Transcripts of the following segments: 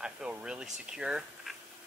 I feel really secure,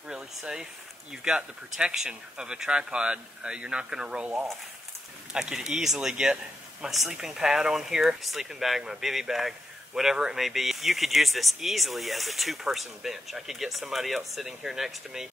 really safe. You've got the protection of a tripod. Uh, you're not going to roll off. I could easily get my sleeping pad on here, sleeping bag, my bivy bag, whatever it may be. You could use this easily as a two-person bench. I could get somebody else sitting here next to me